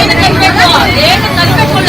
ಏನು ಕಲಿಬೇಕು ಏನು ಕಲಿಬೇಕು